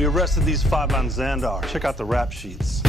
We arrested these five on Xandar. Check out the rap sheets.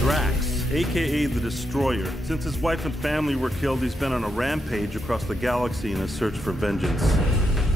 Drax, aka the Destroyer. Since his wife and family were killed, he's been on a rampage across the galaxy in his search for vengeance.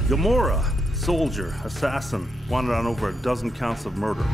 Gamora, soldier, assassin, wanted on over a dozen counts of murder.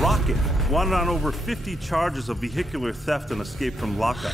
Rocket, wanted on over 50 charges of vehicular theft and escape from lockup.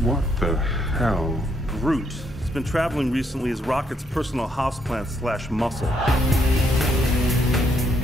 What the hell? Groot has been traveling recently as Rocket's personal houseplant slash muscle.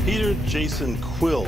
Peter Jason Quill.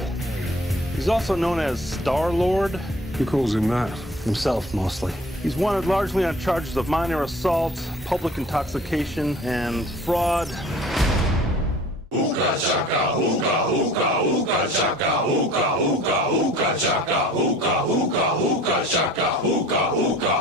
He's also known as Star Lord. Who calls him that? Himself, mostly. He's wanted largely on charges of minor assault, public intoxication, and fraud.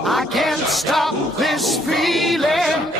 I can't stop this feeling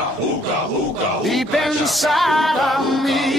deep inside of me.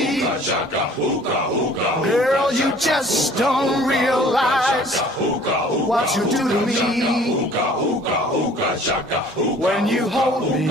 Girl, you just don't realize what you do to me. When you hold me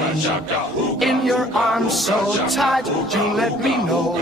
in your arms so tight, you let me know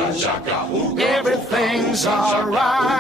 everything's alright.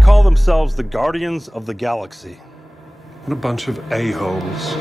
call themselves the Guardians of the Galaxy. What a bunch of a-holes.